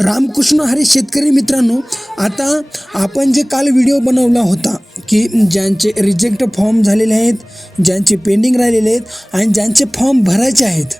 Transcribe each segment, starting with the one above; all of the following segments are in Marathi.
रामकृष्ण हरे शेतकरी मित्रांनो आता आपण जे काल व्हिडिओ बनवला होता की ज्यांचे रिजेक्ट फॉर्म झालेले आहेत ज्यांचे पेंडिंग राहिलेले आहेत आणि ज्यांचे फॉर्म भरायचे आहेत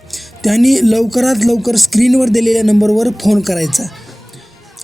त्यांनी लवकरात लवकर स्क्रीनवर दिलेल्या नंबरवर फोन करायचा.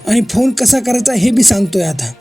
आणि फोन कसा करायचा हे बी सांगतोय आता.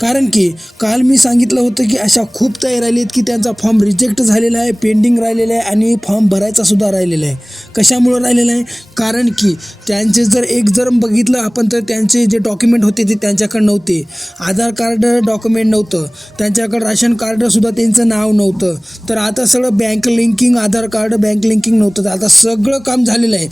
कारण की काल मी सांगितलं होतं की अशा खूप तयार राहिली आहेत की त्यांचा फॉर्म रिजेक्ट झालेला आहे पेंडिंग राहिलेला आहे आणि फॉर्म भरायचासुद्धा राहिलेला आहे. कशामुळं राहिलेलं आहे? कारण की त्यांचे जर एक जर बघितलं आपण तर त्यांचे जे डॉक्युमेंट होते ते त्यांच्याकडे नव्हते. आधार कार्ड डॉक्युमेंट नव्हतं. त्यांच्याकडं राशन कार्डसुद्धा त्यांचं नाव नव्हतं. तर आता सगळं bank linking Aadhaar card bank linking नव्हतं. तर आता सगळं काम झालेलं आहे.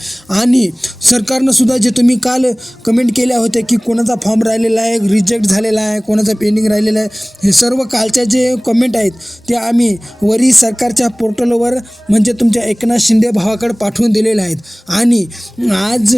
आणि सरकारनं सुद्धा जे तुम्ही काल कमेंट केल्या होत्या की कोणाचा फॉर्म राहिलेला आहे रिजेक्ट झालेला आहे कोणाचा पेंडिंग राहिलेलं आहे हे सर्व कालच्या जे कमेंट आहेत ते आम्ही वरी सरकारच्या पोर्टलवर म्हणजे तुमच्या एकनाथ शिंदे भावाकडे पाठवून दिलेले आहेत. आणि आज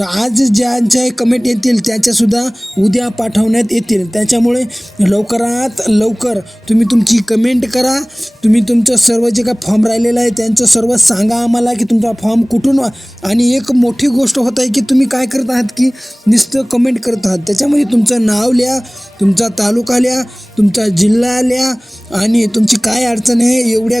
आज ज्यांच्या कमेंट येतील त्याच्यासुद्धा उद्या पाठवण्यात येतील. त्याच्यामुळे लवकरात लवकर तुम्ही तुमची कमेंट करा. तुम्ही तुमचं सर्व जे काय फॉर्म राहिलेलं आहे त्यांचं सर्व सांगा आम्हाला की तुमचा फॉर्म कुठून आणि एक मोठी गोष्ट होत आहे की तुम्ही काय करत आहात की नुसतं कमेंट करत आहात. त्याच्यामध्ये तुमचं नाव लिहा तुमचा तालुका लिहा तुमचा जिल्हा लिहा आणि तुमची काय अडचण आहे एवढ्या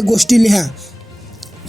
गोष्टी लिहा.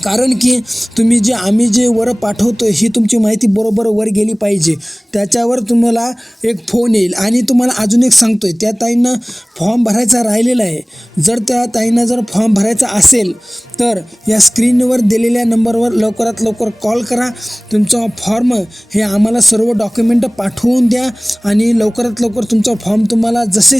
कारण की तुम्ही जे आम्ही जे वर पाठवतो ही तुमची माहिती बरोबर वर गेली पाहिजे. त्याच्यावर तुम्हाला एक फोन येईल. आणि तुम्हाला अजून एक सांगतो आहे त्या ताईंना फॉर्म भरायचा राहिलेला आहे. जर त्या ताईंना जर फॉर्म भरायचा असेल तर या स्क्रीनवर दिलेल्या नंबरवर लवकरात लवकर कॉल करा. तुमचा फॉर्म हे आम्हाला सर्व डॉक्युमेंट पाठवून द्या आणि लवकरात लवकर तुमचा फॉर्म तुम्हाला जसे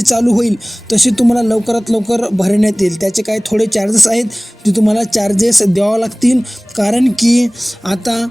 चालू होईल तसे तुम्हाला लवकरात लवकर भरण्यात येईल. त्याचे काही थोडे चार्जेस आहेत ते तुम्हाला चार्जेस द्यावं लागतील. कारण की आता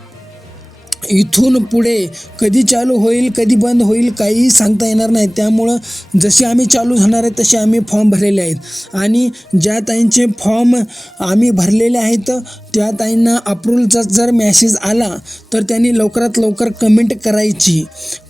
इथून पुढे कधी चालू होईल कधी बंद होईल काहीही सांगता येणार नाही. त्यामुळं जसे आम्ही चालू होणार आहे तसे आम्ही फॉर्म भरलेले आहेत. आणि ज्या ताईंचे फॉर्म आम्ही भरलेले आहेत त्या ताईंना अप्रूवलचा जर मॅसेज आला तर त्यांनी लवकरात लवकर कमेंट करायची.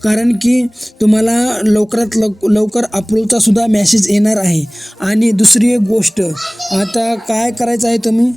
कारण की तुम्हाला लवकरात लव लवकर अप्रूवलचा सुद्धा मॅसेज येणार आहे. आणि दुसरी एक गोष्ट आता काय करायचं आहे तुम्ही?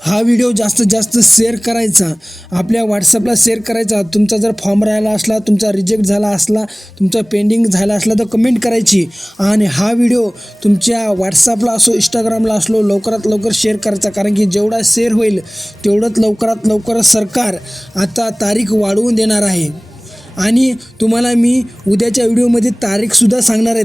हा व्हिडिओ जास्तीत जास्त शेअर करायचा. आपल्या व्हॉट्सअपला शेअर करायचा. तुमचा जर फॉर्म राहिला असला तुमचा रिजेक्ट झाला असला तुमचा पेंडिंग झाला असला तर कमेंट करायची. आणि हा व्हिडिओ तुमच्या व्हॉट्सअपला असो इंस्टाग्रामला असलो लवकरात लवकर शेअर करायचा. कारण की जेवढा शेअर होईल तेवढंच लवकरात लवकर सरकार आता तारीख वाढवून देणार आहे. आणि तुम्हाला मी उद्याच्या व्हिडिओमध्ये तारीखसुद्धा सांगणार आहे.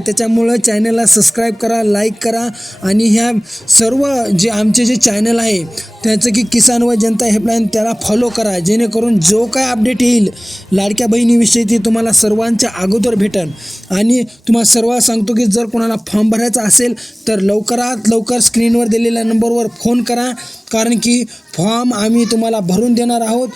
त्याच्यामुळं चॅनलला सबस्क्राईब करा लाईक करा आणि ह्या सर्व जे आमचे जे चॅनल आहे त्याचं की किसान व जनता हेल्पलाईन त्याला फॉलो करा. जेणेकरून जो काय अपडेट येईल लाडक्या बहिणीविषयी ते तुम्हाला सर्वांच्या अगोदर भेटेल आणि तुम्हाला सर्व सांगतो की जर कोणाला फॉर्म भरायचा असेल तर लवकरात लवकर स्क्रीनवर दिलेल्या नंबरवर फोन करा. कारण की फॉर्म आम्ही तुम्हाला भरून देणार आहोत.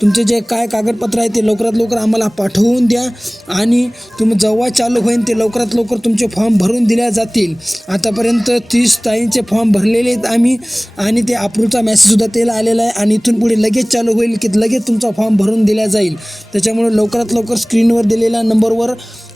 तुमचे जे काय कागदपत्र आहे ते लवकरात लवकर आम्हाला पाठवून द्या. आणि तुम्ही जेव्हा चालू होईल ते लवकरात लवकर तुमचे फॉर्म भरून दिल्या जातील. आतापर्यंत तीस ताईंचे फॉर्म भरलेले आहेत आम्ही. आणि ते अप्रूवचा सुद्धा तेल आलेलं आहे आणि इथून पुढे लगेच चालू होईल की लगेच तुमचा फॉर्म भरून दिला जाईल. त्याच्यामुळे लवकरात लवकर स्क्रीनवर दिलेल्या नंबरवर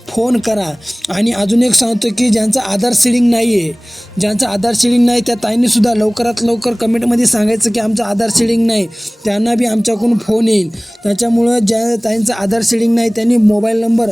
फोन करा. आणि अजून एक सांगतो की ज्यांचं आधार सीडिंग नाही आहे ज्यांचं आधार सीडिंग नाही त्या ताईंनीसुद्धा लवकरात लवकर कमेंटमध्ये सांगायचं की आमचं आधार सीडिंग नाही. त्यांना बी आमच्याकडून फोन येईल. त्याच्यामुळं ज्या ताईंचं आधार सीडिंग नाही त्यांनी मोबाईल नंबर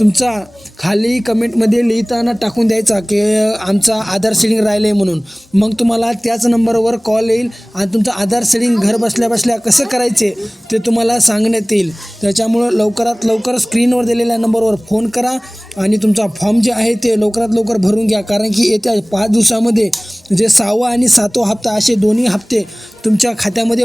तुमचा खाली कमेंटमध्ये लिहिताना टाकून द्यायचा की आमचा आधार सेडिंग राहिलं आहे म्हणून. मग तुम्हाला त्याच नंबरवर कॉल येईल आणि तुमचं आधार सेडिंग घर बसल्या बसल्या कसं करायचे ते तुम्हाला सांगण्यात येईल. त्याच्यामुळं लवकरात लवकर स्क्रीनवर दिलेल्या नंबरवर फोन करा आणि तुमचा फॉर्म जे आहे ते लवकरात लवकर भरून घ्या. कारण की येत्या पाच दिवसामध्ये जे सहावा आणि सातवा हप्ता असे दोन्ही हप्ते तुमच्या खात्यामध्ये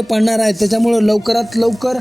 पडणार आहेत. त्याच्यामुळं लवकरात लवकर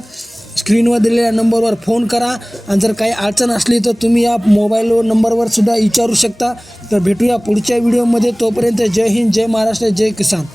स्क्रीनवर दिलेल्या नंबरवर फोन करा. आणि जर काही अडचण असली तर तुम्ही या मोबाईलवर नंबरवर सुद्धा विचारू शकता. तर भेटूया पुढच्या व्हिडिओमध्ये तोपर्यंत जय हिंद जय महाराष्ट्र जय किसान.